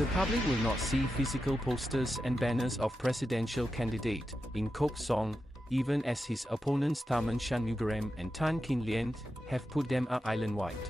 The public will not see physical posters and banners of presidential candidate Ng Kok Song, even as his opponents Tharman Shanmugaratnam and Tan Kin Lian have put them up island-wide.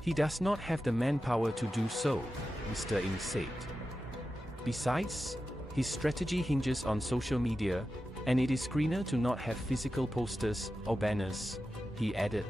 He does not have the manpower to do so, Mr. Ng said. Besides, his strategy hinges on social media, and it is greener to not have physical posters or banners, he added.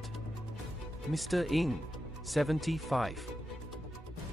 Mr. Ng, 75,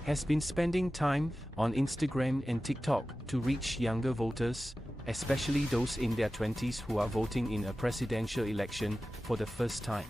has been spending time on Instagram and TikTok to reach younger voters, especially those in their 20s who are voting in a presidential election for the first time.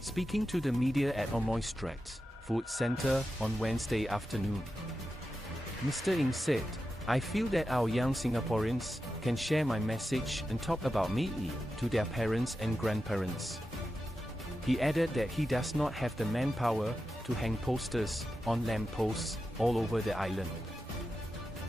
Speaking to the media at Amoy Street Food Center on Wednesday afternoon, Mr. Ng said, I feel that our young Singaporeans can share my message and talk about me to their parents and grandparents. He added that he does not have the manpower to hang posters on lampposts all over the island.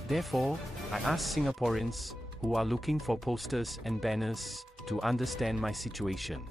Therefore, I ask Singaporeans who are looking for posters and banners to understand my situation.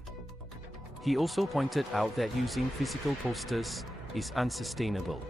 He also pointed out that using physical posters is unsustainable.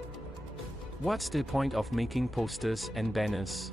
What's the point of making posters and banners?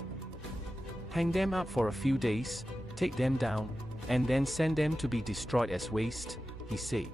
Hang them up for a few days, take them down, and then send them to be destroyed as waste, he said.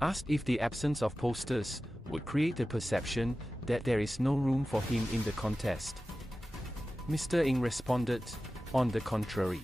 Asked if the absence of posters would create the perception that there is no room for him in the contest. Mr. Ng responded, on the contrary.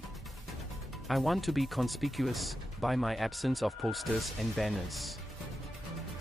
I want to be conspicuous by my absence of posters and banners.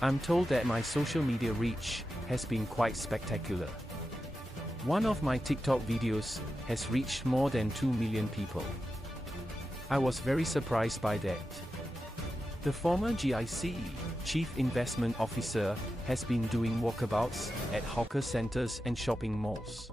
I'm told that my social media reach has been quite spectacular. One of my TikTok videos has reached more than 2 million people. I was very surprised by that. The former GIC Chief Investment Officer has been doing walkabouts at hawker centers and shopping malls.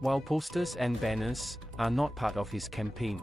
While posters and banners are not part of his campaign,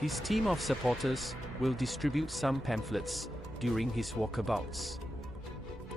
his team of supporters will distribute some pamphlets during his walkabouts.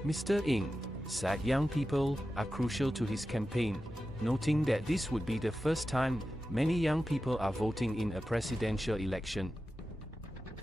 Mr. Ng said young people are crucial to his campaign, noting that this would be the first time many young people are voting in a presidential election.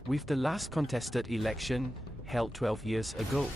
With the last contested election held 12 years ago,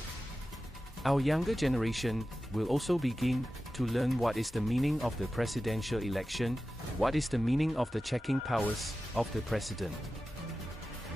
our younger generation will also begin to learn what is the meaning of the presidential election, what is the meaning of the checking powers of the president.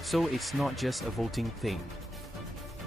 So it's not just a voting thing.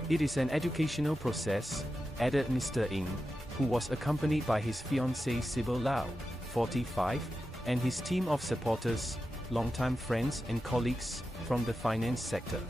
It is an educational process, added Mr. Ng, who was accompanied by his fiancée Sybil Lau, 45, and his team of supporters, longtime friends and colleagues from the finance sector.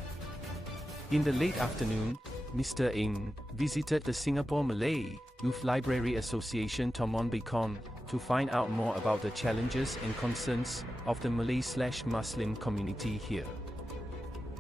In the late afternoon, Mr. Ng visited the Singapore Malay Youth Library Association Taman Bacaan to find out more about the challenges and concerns of the Malay slash Muslim community here.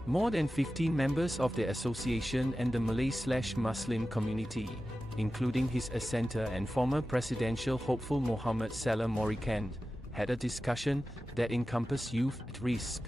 More than 15 members of the association and the Malay slash Muslim community, including his assentor and former presidential hopeful Mohamed Salleh Marican, had a discussion that encompassed youth at risk,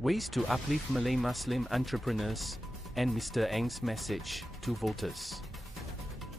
ways to uplift Malay Muslim entrepreneurs, and Mr. Ng's message to voters.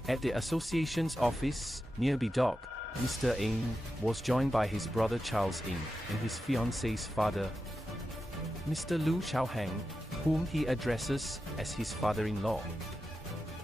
At the association's office, near Bedok, Mr. Ng was joined by his brother Charles Ng and his fiancee's father, Mr. Lu Hang, whom he addresses as his father-in-law.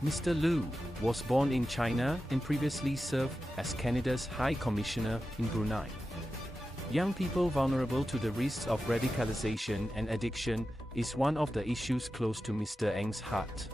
Mr. Lu was born in China and previously served as Canada's High Commissioner in Brunei. Young people vulnerable to the risks of radicalization and addiction is one of the issues close to Mr. Ng's heart.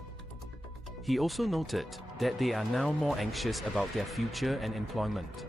He also noted that they are now more anxious about their future and employment.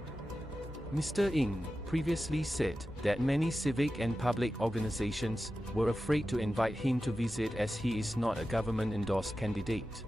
Mr. Ng previously said that many civic and public organizations were afraid to invite him to visit as he is not a government endorsed candidate.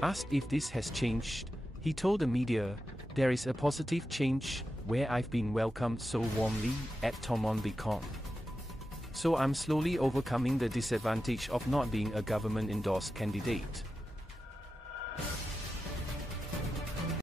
Asked if this has changed, he told the media, There is a positive change where I've been welcomed so warmly at Taman Bacaan. So I'm slowly overcoming the disadvantage of not being a government endorsed candidate.